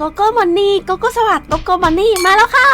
โกโก้มันนี่โกโก้สวัสดิ์โกโก้มันนี่มาแล้วค่ะ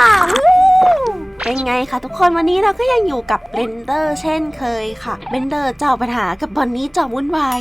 เป็นไงคะทุกคนวันนี้เราก็ยังอยู่กับเบนเดอร์เช่นเคยค่ะเบนเดอร์เจ้าปัญหากับบอนนี่เจ้าวุ่นวาย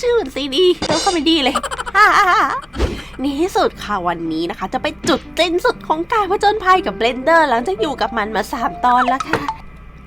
ชื่อเหมือนซีดีแล้วคอมเมดี้เลยในที่สุดค่ะวันนี้นะคะ จะไปจุดสิ้นสุดของการผจญภัยกับเบลนเดอร์หลังจากอยู่กับมันมา 3 ตอนแล้วค่ะ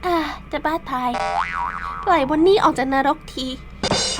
อ่าจะบ้าทายปล่อยบอนนี่ออกจากนรกที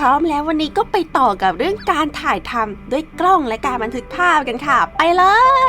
ร้อมแล้ววันนี้ก็ไปต่อกับเรื่องการถ่ายทำด้วยกล้องและการบันทึกภาพกันค่ะ ไปเล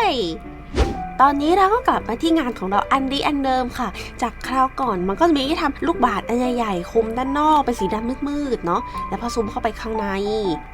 ย ตอนนี้เราก็กลับมาที่งานของเราอันดีอันเดิมค่ะ จากคราวก่อนมันก็จะมีให้ทำลูกบาศก์อันใหญ่ๆคุมด้านนอกเป็นสีดำมืดๆเนาะแล้วพอซูมเข้าไปข้างใน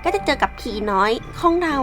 ก็จะเจอกับผีน้อยของเรา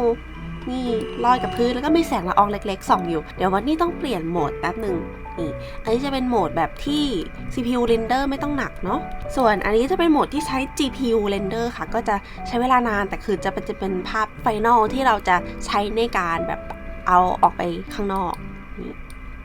นี่ลอยกับพื้นแล้วก็มีแสงละอองเล็กๆส่องอยู่ เดี๋ยววันนี้ต้องเปลี่ยนโหมดแป๊บหนึ่ง นี่ อันนี้จะเป็นโหมดแบบที่ CPU render ไม่ต้องหนักเนาะ ส่วนอันนี้จะเป็นโหมดที่ใช้ GPU render ค่ะ ก็จะใช้เวลานาน แต่คือจะเป็นจะเป็นภาพไฟนอลที่เราจะใช้ในการแบบเอาออกไปข้างนอก นี่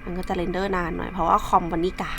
มันก็จะเรนเดอร์นานหน่อยเพราะว่าคอมวันนี้กาก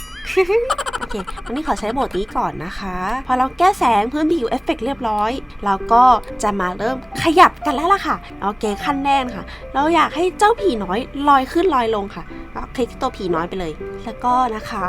เควันนี้ขอใช้โหมดนี้ก่อนนะคะ พอเราแก้แสงเพิ่มผิวเอฟเฟกต์เรียบร้อย เราก็จะมาเริ่มขยับกันแล้วล่ะค่ะ โอเคขั้นแรกค่ะ เราอยากให้เจ้าผีน้อยลอยขึ้นลอยลงค่ะก็คลิกที่ตัวผีน้อยไปเลย แล้วก็นะคะ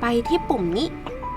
ไปที่ปุ่มนี้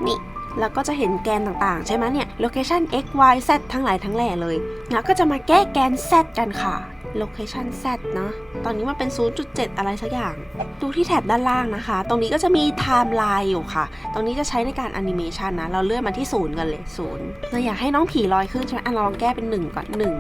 นี่แล้วก็จะเห็นแกนต่างๆ ใช่ไหมเนี่ย location x y z ทั้งหลายทั้งแหล่เลย แล้วก็จะมาแก้แกน z กันค่ะ location z นะตอนนี้มันเป็น 0.7 อะไรสักอย่าง ดูที่แถบด้านล่างนะคะ ตรงนี้ก็จะมี timeline อยู่ค่ะ ตรงนี้จะใช้ในการแอนิเมชันนะ เราเลื่อนมาที่ศูนย์กันเลยศูนย์เราอยากให้น้องผีลอยขึ้นใช่ไหมอะเราลองแก้เป็นหนึ่งก่อนหนึ่ง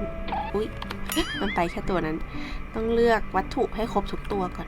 อุ้ยมันไปแค่ตัวนั้น ต้องเลือกวัตถุให้ครบทุกตัวก่อน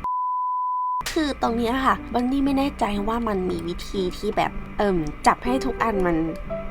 คือตรงนี้ค่ะ บันนี่ไม่แน่ใจว่ามันมีวิธีที่แบบ เอิ่ม จับให้ทุกอันมัน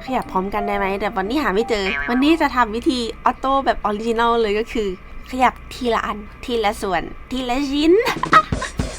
ขยับพร้อมกันได้ไหม แต่วันนี้หาไม่เจอ วันนี้จะทำวิธีออโต้แบบออริจินอลเลยก็คือ ขยับทีละอัน ทีละส่วน ทีละชิ้น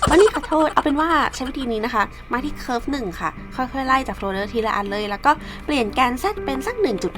วันนี้ขอโทษ เอาเป็นว่าใช้วิธีนี้นะคะ มาที่เคอร์ฟหนึ่งค่ะ ค่อยๆ ไล่จากโฟลเดอร์ทีละอันเลย แล้วก็เปลี่ยนแกนแซดเป็นสัก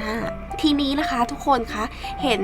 1.5 ทีนี้นะคะ ทุกคนคะ เห็น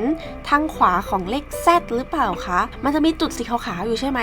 ทางขวาของเลข Z หรือเปล่าคะ มันจะมีจุดสีขาวๆอยู่ใช่ไหม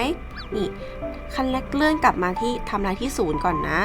นี่ ขั้นแรกเลื่อนกลับมาที่ทำลายที่ศูนย์ก่อนนะ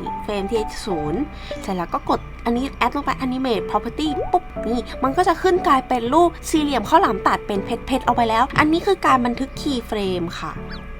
นี่เฟรมที่ศูนย์เสร็จแล้วก็กด อันนี้แอดลงไป animate property ปุ๊บนี่ มันก็จะขึ้นกลายเป็นรูปสี่เหลี่ยมข้าวหลามตัดเป็นเพชรเพชรเอาไปแล้ว อันนี้คือการบันทึกคีย์เฟรมค่ะ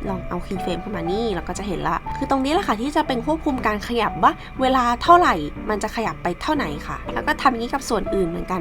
ลองเอาคีย์เฟรมขึ้นมานี่เราก็จะเห็นละ คือตรงนี้แหละค่ะที่จะเป็นควบคุมการขยับว่า เวลาเท่าไหร่ มันจะขยับไปเท่าไหร่ค่ะ แล้วก็ทำอย่างนี้กับส่วนอื่นเหมือนกัน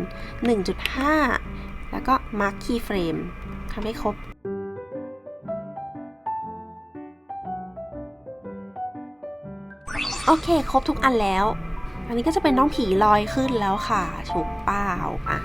1.5 แล้วก็ mark key frame ทำให้ครบโอเค ครบทุกอันแล้ว อันนี้ก็จะเป็นน้องผีลอยขึ้นแล้วค่ะถูกเป้าอะ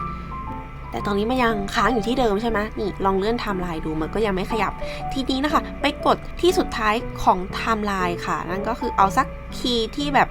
แต่ตอนนี้มันยังค้างอยู่ที่เดิมใช่ไหมนี่ลองเลื่อนไทม์ไลน์ดูมันก็ยังไม่ขยับ ทีนี้นะคะ ไปกดที่สุดท้ายของไทม์ไลน์ค่ะ นั่นก็คือเอาสักคีย์ที่แบบ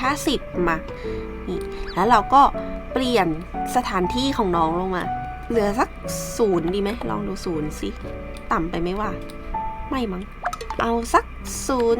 250 มานี่แล้วเราก็เปลี่ยนสถานที่ของน้องลงมา เหลือสักศูนย์ดีไหมลองดูศูนย์สิต่ำไปไหมวะไม่มั้งเอาสัก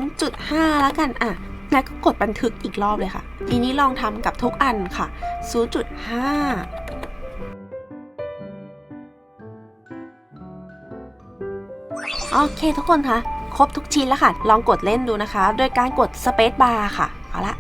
0.5 แล้วกันอะ แล้วก็กดบันทึกอีกรอบเลยค่ะทีนี้ลองทำกับทุกอันค่ะ 0.5โอเคทุกคนคะครบทุกชิ้นแล้วค่ะ ลองกดเล่นดูนะคะ โดยการกด Space Bar ค่ะ เอาละ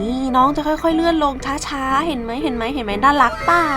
นี่น้องจะค่อยๆ เลื่อนลงช้าๆ เห็นไหมเห็นไหมเห็นไหมน่ารักเปล่า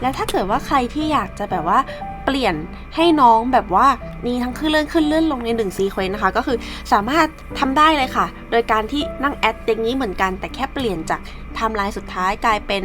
แล้วถ้าเกิดว่าใครที่อยากจะแบบว่า เปลี่ยนให้น้องแบบว่า มีทั้งขึ้นเลื่อนขึ้นเลื่อนลงในหนึ่งซีเควนต์นะคะ ก็คือสามารถทำได้เลยค่ะ โดยการที่นั่งแอดอย่างนี้เหมือนกัน แต่แค่เปลี่ยนจากไทม์ไลน์สุดท้ายกลายเป็น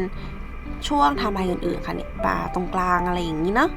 ช่วงไทม์ไลน์อื่นๆค่ะเนี่ยป่าตรงกลางอะไรอย่างนี้เนาะ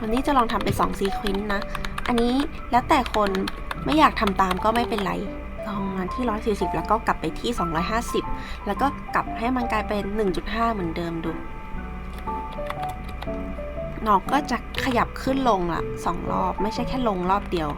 วันนี้จะลองทำเป็น2ซีเควนต์นะ อันนี้แล้วแต่คนไม่อยากทำตามก็ไม่เป็นไรลองมาที่ 140 แล้วก็กลับไปที่ 250 แล้วก็กลับให้มันกลายเป็น 1.5 เหมือนเดิมดู น้องก็จะขยับขึ้นลงละสองรอบไม่ใช่แค่ลงรอบเดียว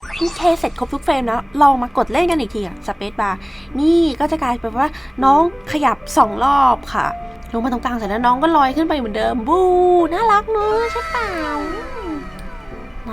โอเคเสร็จครบทุกเฟรมแล้วลองมากดเล่นกันอีกทีอะสเปซบาร์นี่ก็จะกลายเป็นว่าน้องขยับสองรอบค่ะ ลงมาตรงกลางเสร็จแล้วน้องก็ลอยขึ้นไปเหมือนเดิม บู น่ารักเนอะใช่เปล่า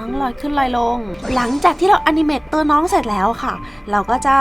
งลอยขึ้นลอยลง หลังจากที่เราอนิเมตตัวน้องเสร็จแล้วค่ะ เราก็จะ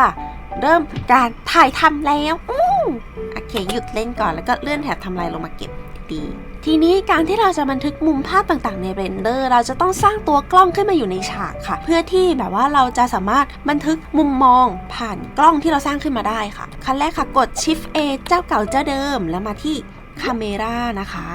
เริ่มการถ่ายทำแล้วอืมโอเคหยุดเล่นก่อนแล้วก็เลื่อนแถบทำลายลงมาเก็บดีททีนี้การที่เราจะบันทึกมุมภาพต่างๆ ในเรนเดอร์ เราจะต้องสร้างตัวกล้องขึ้นมาอยู่ในฉากค่ะ เพื่อที่แบบว่าเราจะสามารถบันทึกมุมมองผ่านกล้องที่เราสร้างขึ้นมาได้ค่ะ ขั้นแรกค่ะกด Shift A เจ้าเก่าเจ้าเดิม แล้วมาที่ Camera นะคะ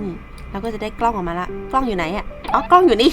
นี่เราก็จะได้กล้องออกมาละ กล้องอยู่ไหนอะ อ๋อกล้องอยู่นี่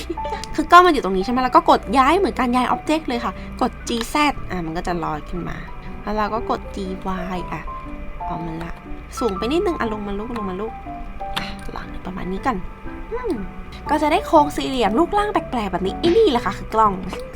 คือกล้องมันอยู่ตรงนี้ใช่ไหมแล้วก็กดย้ายเหมือนการย้ายอ็อบเจกต์เลยค่ะ กด G Z อะมันก็จะลอยขึ้นมา แล้วเราก็กด G Y อะเอามันละ สูงไปนิดนึงอะลงมาลุกลงมาลุกหลังประมาณนี้กันก็จะได้โครงสี่เหลี่ยมรูปร่างแปลกๆแบบนี้อีนี่แหละค่ะคือกล้อง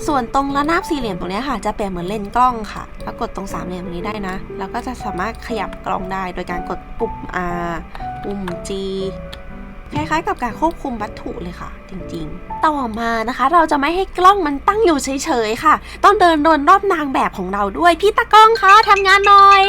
ส่วนตรงระนาบสี่เหลี่ยมตรงนี้ค่ะ จะเปลี่ยนเหมือนเลนกล้องค่ะ แล้วกดตรงสามเหลี่ยมตรงนี้ได้นะ แล้วก็จะสามารถขยับกล้องได้โดยการกดปุ่ม R ปุ่ม G คล้ายๆ กับการควบคุมวัตถุเลยค่ะ จริงๆ ต่อมานะคะ เราจะไม่ให้กล้องมันตั้งอยู่เฉยๆค่ะ ต้องเดินโดนรอบนางแบบของเราด้วย พี่ตากล้องคะทำงานหน่อย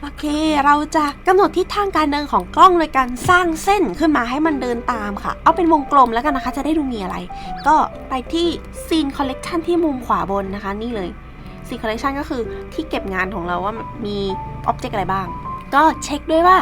โอเค เราจะกำหนดทิศทางการเดินของกล้องโดยการสร้างเส้นขึ้นมาให้มันเดินตามค่ะ เอาเป็นวงกลมแล้วกันนะคะ จะได้ดูมีอะไร ก็ไปที่ Scene Collection ที่มุมขวาบนนะคะ นี่เลย Scene Collection ก็คือที่เก็บงานของเราว่ามีอ็อบเจกต์อะไรบ้าง ก็เช็คด้วยว่า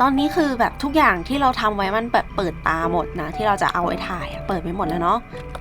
ตอนนี้คือแบบทุกอย่างที่เราทำไว้มันแบบเปิดตาหมดนะ ที่เราจะเอาไว้ถ่ายเปิดไปหมดแล้วเนาะ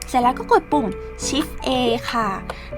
เสร็จแล้วก็กดปุ่ม Shift A ค่ะ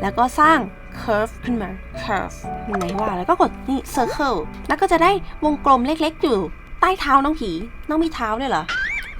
แล้วก็สร้าง curve ขึ้นมา curve ไหนว่าแล้วก็กดนี่ circle แล้วก็จะได้วงกลมเล็กๆ อยู่ใต้เท้าน้องผี น้องมีเท้าด้วยเหรอ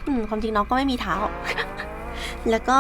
อืมความจริงน้องก็ไม่มีเท้า แล้วก็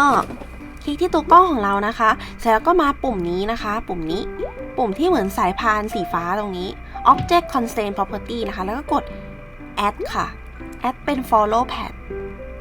คลิกที่ตัวกล้องของเรานะคะ เสร็จแล้วก็มาปุ่มนี้นะคะ ปุ่มนี้ ปุ่มที่เหมือนสายพานสีฟ้าตรงนี้ object constraint property นะคะ แล้วก็กด add ค่ะ add เป็น follow path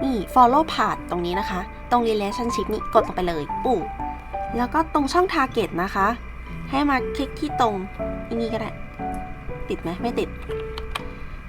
นี่ follow path ตรงนี้นะคะ ตรง relationship นี่กดลงไปเลยปู่แล้วก็ตรงช่อง target นะคะ ให้มาคลิกที่ตรงอันนี้ก็ได้ ติดไหมไม่ติด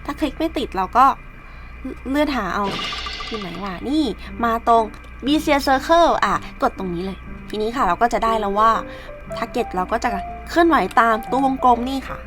ถ้าคลิกไม่ติดเราก็เลื่อนหาเอาที่ไหนวะนี่มาตรง b c circle อะ กดตรงนี้เลย ทีนี้ค่ะเราก็จะได้แล้วว่า target เราก็จะเคลื่อนไหวตามตัววงกลมนี่ค่ะ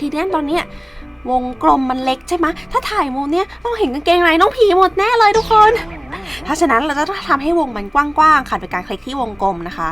ทีนี้ตอนเนี้ยวงกลมมันเล็กใช่ไหมถ้าถ่ายมุมเนี้ยต้องเห็นกางเกงในน้องผีหมดแน่เลยทุกคน ถ้าฉะนั้นเราจะต้องทำให้วงมันกว้างๆค่ะโดยการคลิกที่วงกลมนะคะ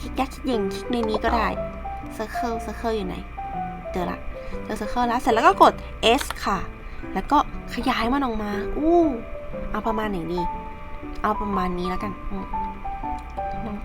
คลิกยักคลิกยิงคลิกในนี้ก็ได้ circle circle อยู่ไหน เจอละ เจอ circle แล้ว เสร็จแล้วก็กด S ค่ะ แล้วก็ขยายมันออกมา อู้ เอาประมาณไหนดี เอาประมาณนี้แล้วกันอืมน้อง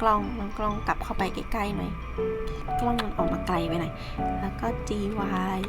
กล้องน้องกล้องกลับเข้าไปใกล้ๆหน่อย กล้องมันออกมาไกลไปหน่อย แล้วก็ G Y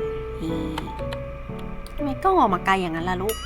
ทำไมกล้องออกมาไกลอย่างนั้นล่ะลูก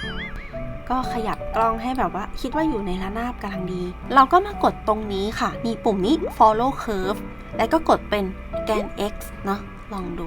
ก็ขยับกล้องให้แบบว่า คิดว่าอยู่ในระนาบกำลังดี เราก็มากดตรงนี้ค่ะนี่ปุ่มนี้ follow curve แล้วก็กดเป็นแกน x เนาะลองดู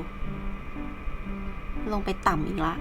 ลงไปต่ำอีกละ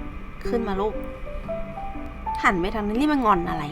ขึ้นมาลูก หันไปทางนี้นี่มันงอนอะไร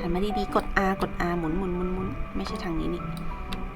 หันมาดีๆ กด R กด R หมุนหมุนหมุนหมุนไม่ใช่ทางนี้นี่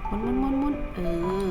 หมุนหมุนหมุนหมุนเออ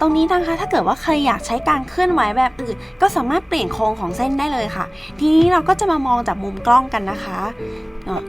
ตรงนี้นะคะถ้าเกิดว่าใครอยากใช้การเคลื่อนไหวแบบอื่น ก็สามารถเปลี่ยนโครงของเส้นได้เลยค่ะ ทีนี้เราก็จะมามองจากมุมกล้องกันนะคะ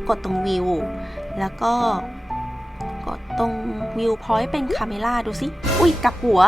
กดตรงวิวแล้วก็กดตรงวิวพอยต์เป็นคาเมล่าดูสิ อุ้ยกับหัว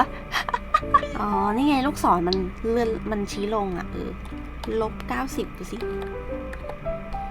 อ๋อ นี่ไงลูกศรมันเลื่อนมันชี้ลงอะเออลบ90ดูสิ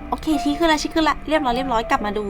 โอเค ชี้ขึ้นแล้วชี้ขึ้นแล้วเรียบร้อยเรียบร้อยกลับมาดู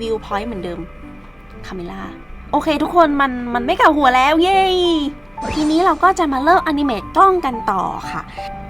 วิวพอยต์เหมือนเดิมคาเมล่าโอเค ทุกคนมันมันไม่กลับหัวแล้วเย้ทีนี้เราก็จะมาเริ่มอนิเมตกล้องกันต่อค่ะ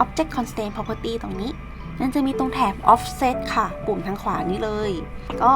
Object Constraint Property ตรงนี้มันจะมีตรงแถบ Offset ค่ะ ปุ่มทางขวานี้เลย ก็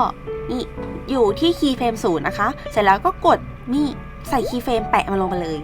นี่อยู่ที่ Keyframe ศูนย์นะคะ เสร็จแล้วก็กดนี่ ใส่ Keyframe แปะมันลงไปเลย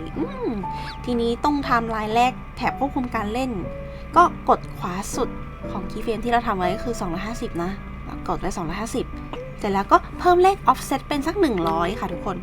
ทีนี้ตรงไทม์ไลน์แรกแถบควบคุมการเล่น ก็กดขวาสุดของ Keyframe ที่เราทำไว้ก็คือ 250 นะกดไว้ 250 เสร็จแล้วก็เพิ่มเลข offset เป็นสัก 100 ค่ะทุกคน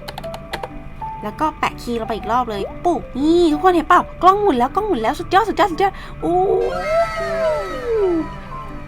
แล้วก็แปะคีย์ลงไปอีกรอบเลยปุ๊บนี่ทุกคนเห็นเปล่ากล้องหมุนแล้วกล้องหมุนแล้วสุดยอดสุดยอดสุดยอดอู้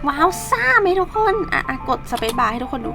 ว้าวซ่าไหมทุกคนอะกดสเปซบาร์ให้ทุกคนดู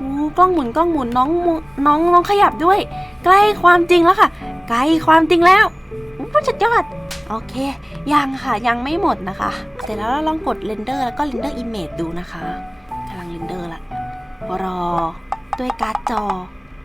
อู้กล้องหมุนกล้องหมุนน้องน้องน้องขยับด้วย ใกล้ความจริงแล้วค่ะ ใกล้ความจริงแล้วอู้สุดยอดโอเค ยังค่ะยังไม่หมดนะคะ เสร็จแล้วเราลองกดเรนเดอร์แล้วก็เรนเดอร์อิมเมจดูนะคะกำลังเรนเดอร์ละรอ ด้วยการ์ดจอ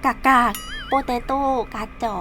กากาโปเตโต้การ์ดจอ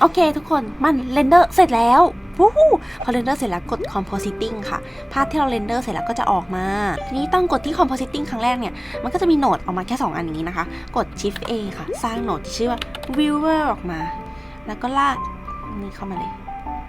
โอเคทุกคนมันเรนเดอร์เสร็จแล้ว วู้ฮู้พอเรนเดอร์เสร็จแล้วกด compositing ค่ะ ภาพที่เราเรนเดอร์เสร็จแล้วก็จะออกมา ทีนี้ต้องกดที่ compositing ครั้งแรกเนี่ย มันก็จะมีโหนดออกมาแค่ 2 อันนี้นะคะ กด shift A ค่ะ สร้างโหนดที่ชื่อว่า viewer ออกมา แล้วก็ลากนี่เข้ามาเลย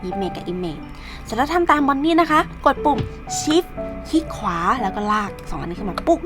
image กับ image เสร็จแล้วทำตามบอนนี่นะคะ กดปุ่ม shift คลิกขวาแล้วก็ลากสองอันนี้ขึ้นมาปุ๊บ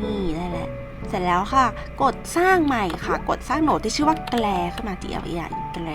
นี่ได้แล้ว เสร็จแล้วค่ะ กดสร้างใหม่ค่ะ กดสร้างโหนดที่ชื่อว่าแกลขึ้นมา G L A R แกล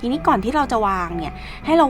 ทีนี้ก่อนที่เราจะวางเนี่ยให้เรา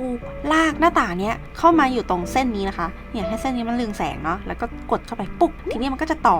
ลากหน้าต่างเนี้ยเข้ามาอยู่ตรงเส้นนี้นะคะเนี่ยให้เส้นนี้มันเรืองแสงเนาะแล้วก็กดเข้าไปปุ๊บทีนี้มันก็จะต่อ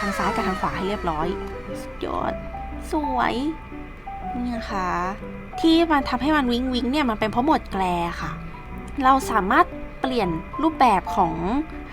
ทางซ้ายกับทางขวาให้เรียบร้อยสุดยอดสวยนี่นะคะที่มันทำให้มันวิงวิงเนี่ยมันเป็นเพราะหมดแกลค่ะ เราสามารถเปลี่ยนรูปแบบของ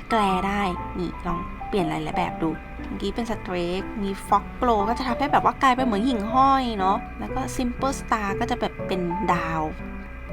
แกลได้นี่ลองเปลี่ยนหลายๆแบบดู เมื่อกี้เป็นสเตรกมีฟ็อกโกลก็จะทำให้แบบว่ากลายเป็นเหมือนหิ่งห้อยเนาะ แล้วก็ซิมเ l ิลสตาร์ก็จะแบบเป็นดาว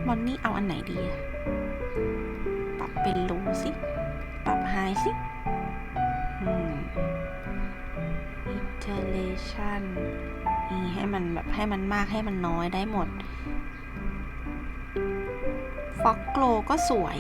มอนนี่เอาอันไหนดีอะปรับเป็นโลสิ ปรับไฮสิอืม iteration นี่ให้มันแบบให้มันมากให้มันน้อยได้หมดฟ็อกโกลก็สวย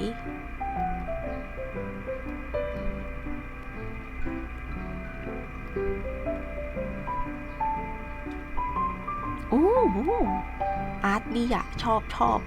อาร์ตดีอะชอบชอบ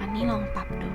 อันนี้ลองปรับดู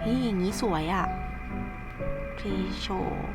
เฮ้ยอย่างนี้สวยอะพรีโชว์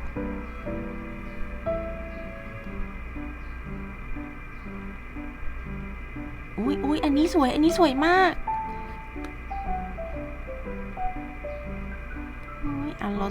อุ้ยอุ้ยอันนี้สวย อันนี้สวยมาก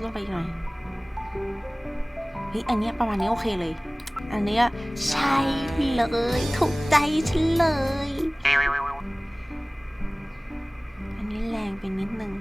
ลงไปอีกหน่อยเฮ้ยอันนี้ประมาณนี้โอเคเลย อันนี้ใช่เลยถูกใจฉันเลย อันนี้แรงไปนิดนึง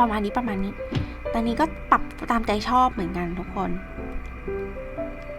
ประมาณนี้ประมาณนี้ ตอนนี้ก็ปรับตามใจชอบเหมือนกันทุกคน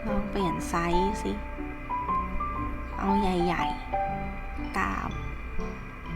ลองเปลี่ยนไซส์สิ เอาใหญ่ๆกาว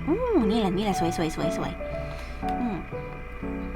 อืมนี่แหละนี่แหละสวยสวยสวยสวย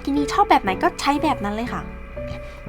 ทีนี้ชอบแบบไหนก็ใช้แบบนั้นเลยค่ะ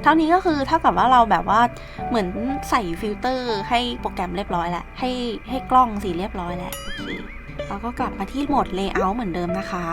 เท่านี้ก็คือเท่ากับว่าเราแบบว่าเหมือนใส่ฟิลเตอร์ให้โปรแกรมเรียบร้อยแล้ว ให้ให้กล้องสีเรียบร้อยแล้วโอเคเราก็กลับมาที่โหมด Layout เหมือนเดิมนะคะ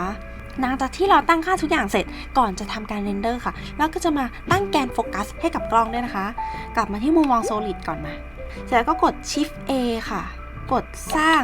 หลังจากที่เราตั้งค่าทุกอย่างเสร็จก่อนจะทำการเรนเดอร์ค่ะเราก็จะมาตั้งแกนโฟกัสให้กับกล้องด้วยนะคะ กลับมาที่มุมมอง Solid ก่อนมา เสร็จแล้วก็กด Shift A ค่ะ กดสร้าง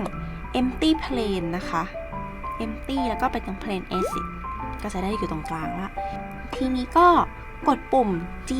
empty plane นะคะ empty แล้วก็เป็นตรง plane A10 ก็จะได้อยู่ตรงกลางละ ทีนี้ก็กดปุ่ม G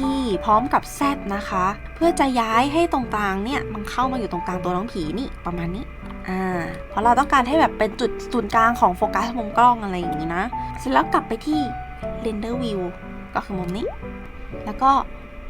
พร้อมกับ Z นะคะ เพื่อจะย้ายให้ตรงกลางเนี่ยมันเข้ามาอยู่ตรงกลางตัวน้องผีนี่ประมาณนี้อ่าเพราะเราต้องการให้แบบเป็นจุดศูนย์กลางของโฟกัสมุมกล้องอะไรอย่างนี้นะ เสร็จแล้วกลับไปที่ render view ก็คือมุมนี้ แล้วก็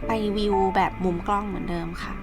ไปวิวแบบมุมกล้องเหมือนเดิมค่ะ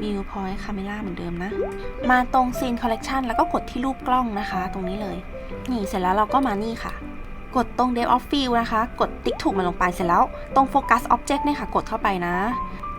view point camera เหมือนเดิมนะ มาตรง scene collection แล้วก็กดที่รูปกล้องนะคะ ตรงนี้เลย นี่เสร็จแล้วเราก็มานี่ค่ะ กดตรง depth of field นะคะ กดติ๊กถูกมันลงไปเสร็จแล้ว ตรง focus object เนี่ยค่ะ กดเข้าไปนะ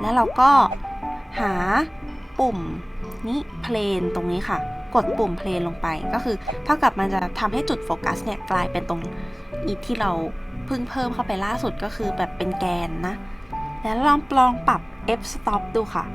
แล้วเราก็หาปุ่มนี้ plane ตรงนี้ค่ะ กดปุ่ม plane ลงไป ก็คือเท่ากับมันจะทำให้จุดโฟกัสเนี่ยกลายเป็นตรงอีที่เราเพิ่งเพิ่มเข้าไปล่าสุดก็คือแบบเป็นแกนนะ แล้วลองปลองปรับ f stop ดูค่ะ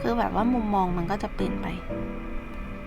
คือแบบว่ามุมมองมันก็จะเปลี่ยนไป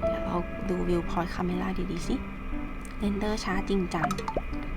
เดี๋ยวเราดู viewpoint camera ดีๆสิ รนเดอร์ช้าจริงจัง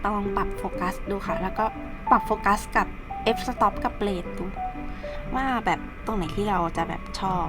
ลองปรับโฟกัสดูค่ะ แล้วก็ปรับโฟกัสกับ f stop กับเบลดดู ว่าแบบตรงไหนที่เราจะแบบชอบ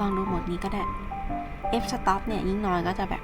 ลองดูโหมดนี้ก็ได้ f stop เนี่ยยิ่งน้อยก็จะแบบ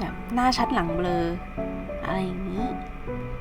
แบบหน้าชัดหลังเบลอ อะไรอย่างนี้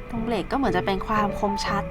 ตรงเบลดก็เหมือนจะเป็นความคมชัด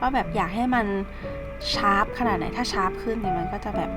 ว่าแบบอยากให้มันชาร์ปขนาดไหนถ้าชาร์ปขึ้นเนี่ยมันก็จะแบบ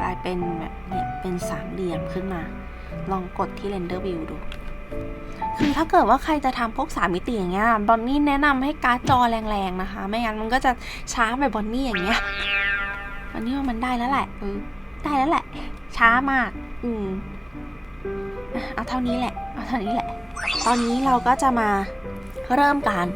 กลายเป็นแบบเนี่ยเป็นสามเหลี่ยมขึ้นมา ลองกดที่ render view ดู คือถ้าเกิดว่าใครจะทำพวกสามมิติอย่างเงี้ยบอนนี่แนะนำให้การ์ดจอแรงๆนะคะ ไม่งั้นมันก็จะช้าแบบบอนนี่อย่างเงี้ยบอนนี่ว่ามันได้แล้วแหละเออได้แล้วแหละ ช้ามาก อืมอะเอาเท่านี้แหละ เอาเท่านี้แหละ ตอนนี้เราก็จะมาเริ่มการ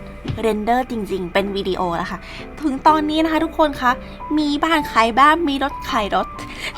เรนเดอร์จริงๆ เป็นวิดีโอแล้วค่ะ ถึงตอนนี้นะคะทุกคนคะ มีบ้านใครบ้าน มีรถใครรถ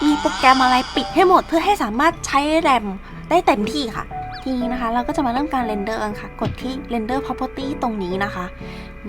มีโปรแกรมอะไรปิดให้หมดเพื่อให้สามารถใช้แรมได้เต็มที่ค่ะ ทีนี้นะคะ เราก็จะมาเริ่มการเรนเดอร์กันค่ะ กดที่ render property ตรงนี้นะคะ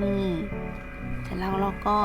นี่เสร็จแล้วเราก็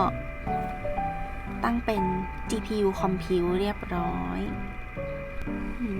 ตั้งเป็น GPU compute เรียบร้อย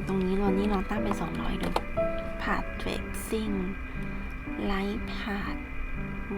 ตรงนี้เรานี่ลองตั้งเป็น 200ดูภาดเ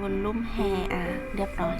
วอลลุ่มแฮร์อะเรียบร้อย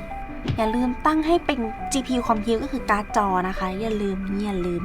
อย่าลืมตั้งให้เป็น GPU คอมพิวก็คือการ์ดจอนะคะ อย่าลืมอย่าลืม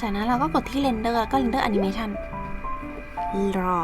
จากนั้นเราก็กดที่ render แล้วก็ render animation รอ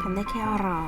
ทำได้แค่รอ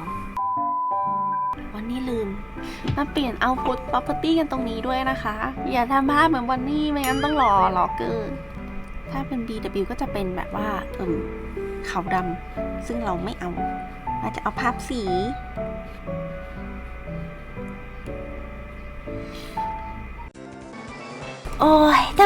วันนี้ลืม มาเปลี่ยน output property กันตรงนี้ด้วยนะคะ อย่าทำภาพเหมือนวันนี้ไม่งั้นต้องรอรอเกอร์ถ้าเป็น BW ก็จะเป็นแบบว่าเอิ่มขาวดำซึ่งเราไม่เอาเราจะเอาภาพสี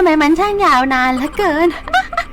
ำไมมันช่างยาวนานเหลือเกิน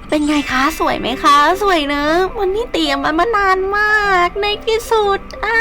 เป็นไงคะสวยไหมคะ สวยเนอะวันนี้เตรียมมันมานานมากในที่สุดอ่า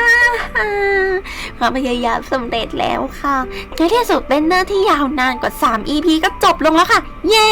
ความพยายามสำเร็จแล้วค่ะในที่สุดเบนเนอร์ที่ยาวนานกว่า 3 EP ก็จบลงแล้วค่ะ เย้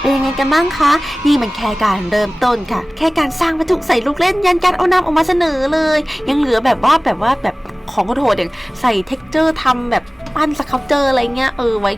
เป็นยังไงกันบ้างคะ นี่มันแค่การเริ่มต้นค่ะ แค่การสร้างวัตถุใส่ลูกเล่นยันการเอานำออกมาเสนอเลย ยังเหลือแบบว่าแบบว่าแบบของโหดอย่างใส่เท็กเจอร์ทำแบบปั้นสครับเจออะไรเงี้ยเออไว้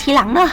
ทีหลังเนอะ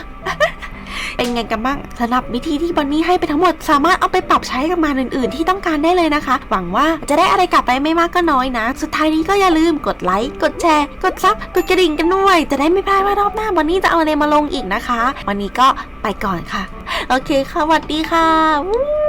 เป็นไงกันบ้างสำหรับวิธีที่บอนนี่ให้ไปทั้งหมด สามารถเอาไปปรับใช้กับงานอื่น ๆ ที่ต้องการได้เลยนะคะ หวังว่าจะได้อะไรกลับไปไม่มากก็น้อยนะ สุดท้ายนี้ก็อย่าลืมกดไลค์กดแชร์กดซับกดกระดิ่งกันด้วย จะได้ไม่พลาดว่ารอบหน้าบอนนี่จะเอาอะไรมาลงอีกนะคะ วันนี้ก็ไปก่อนค่ะ โอเคค่ะสวัสดีค่ะ